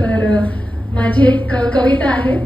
तर माझी एक कविता आहे.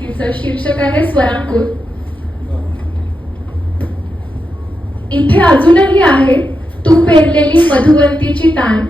तिचं शीर्षक आहे स्वरांकुर इथे अजूनही आहे तू पेरलेली मधुवंतीची ताण.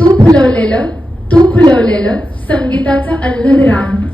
तू फुलवलेलं तू फुलवलेलं संगीताचं अल्लद रान.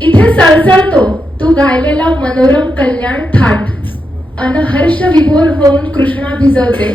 इथे सळसळतो तू गायलेला मनोरम कल्याण थाट अन हर्ष विभोर होऊन कृष्णा भिजवते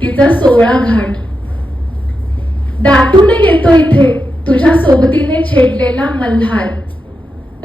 तिचा सोळा घाट. दाटून येतो इथे तुझ्या सोबतीने छेडलेला मल्हार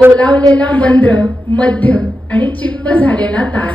ओलावलेला मंद्र मध्य आणि चिंब झालेला तार.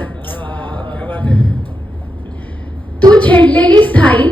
तू छेडलेली स्थायी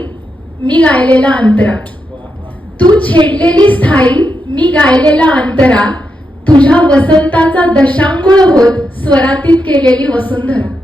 मी गायलेला अंतरा. तू छेडलेली स्थायी मी गायलेला अंतरा. तुझ्या वसंताचा दशांगुळ होत स्वरातीत केलेली वसुंधरा.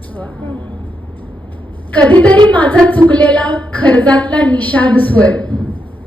कधीतरी माझा चुकलेला खर्जातला निषाद स्वर.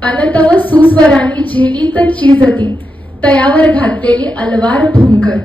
अनतव सुस्वरांनी झेली तर चिजती तयावर घातलेली अलवार भुंकर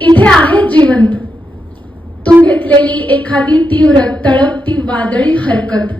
इथे आहे जिवंत. तू घेतलेली एखादी तीव्र तळपती वादळी हरकत.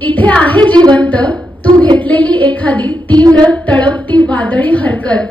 इथे आहे जिवंत तू घेतलेली एखादी तीव्र तळपती वादळी हरकत.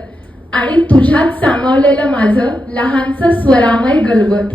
आणि तुझ्यात सामावलेलं माझं लहानस स्वरामय गलबत.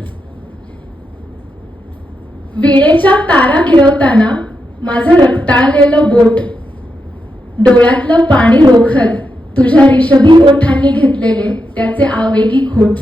वेळेच्या तारा गिरवताना माझं रक्ताळलेलं बोट डोळ्यातलं पाणी रोखत तुझ्या रिषभी ओठांनी घेतलेले त्याचे आवेगी खोट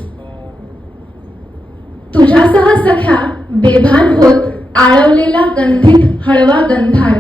तुझ्यासह सख्या बेभान होत आळवलेला गंधित हळवा गंधार.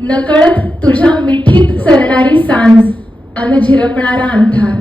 नकळत तुझ्या मिठीत सरणारी सांज अन झिरपणारा अंधार.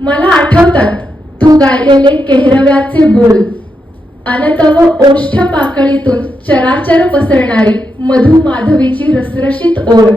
मला आठवतात तू गायलेले केहरव्याचे बोल अनतव ओष्ठ पाकळीतून चराचर पसरणारी मधु माधवीची रसरशीत ओळ.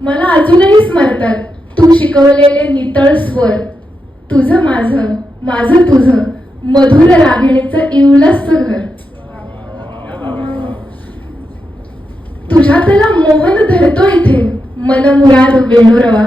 मला अजूनही स्मरतात तू शिकवलेले नितळ स्वर. तुझ माझं माझं तुझ मधुर रागिणीचं इवलस घर. तुझ्यातला मोहन धरतो इथे मनमुराद वेणुरवा.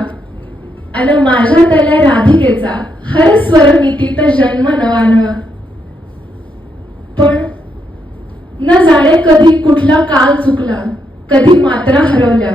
अन माझ्या तल्या राधिकेचा हर स्वर नीतीत जन्म नवा नवा पण न जाणे कधी कुठला काल चुकला कधी मात्रा हरवल्या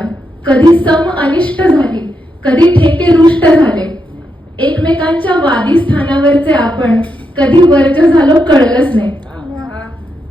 कधी सम अनिष्ट झाली कधी ठेके रुष्ट झाले. एकमेकांच्या वादी स्थानावरचे आपण कधी वर्ज झालो कळलंच नाही.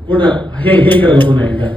पुन्हा हे हे करा पुन्हा एकदा.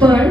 पण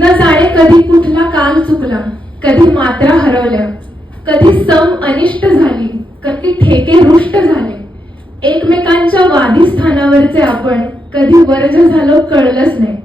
न जाणे कधी कुठला काल चुकला कधी मात्रा हरवल्या कधी सम अनिष्ट झाली कधी ठेके रुष्ट झाले. एकमेकांच्या वादी स्थानावरचे आपण कधी वर्ज झालो कळलंच नाही.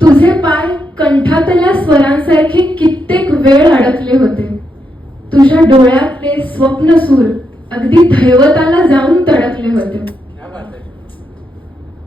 तुझे पाय कंठातल्या स्वरांसारखे कित्येक वेळ अडकले होते. तुझ्या डोळ्यातले स्वप्न सूर अगदी दैवताला जाऊन तडकले होते.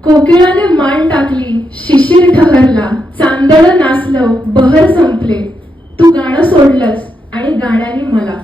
कोकिळाने मान टाकली शिशिर ठहरला चांदळ नाचलं बहर संपले. तू गाणं सोडलंस आणि गाण्याने मला.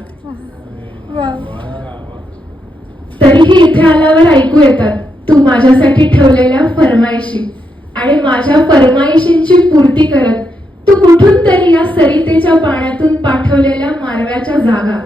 तरीही इथे आल्यावर ऐकू येतात तू माझ्यासाठी ठेवलेल्या फरमाईशी. आणि माझ्या फरमाईशींची पूर्ती करत तू कुठून तरी या सरितेच्या पाण्यातून पाठवलेल्या मारव्याच्या जागा.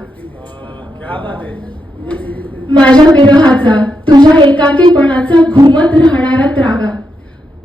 माझ्या विरहाचा तुझ्या एकाकीपणाचा घुमत राहणारा त्रागा.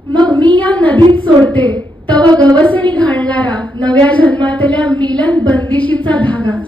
मग मी या नदीत सोडते तव गवसणी घालणारा नव्या जन्मातल्या मिलन बंदिशीचा धागा.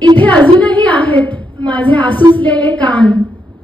इथे अजूनही आहेत माझे आसुसलेले कान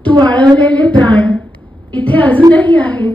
तू आळवलेले प्राण इथे अजूनही आहे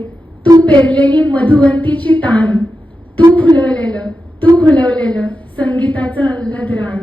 तू पेरलेली मधुवंतीची तान तू फुलवलेलं तू फुलवलेलं संगीताचं अल्लद रान.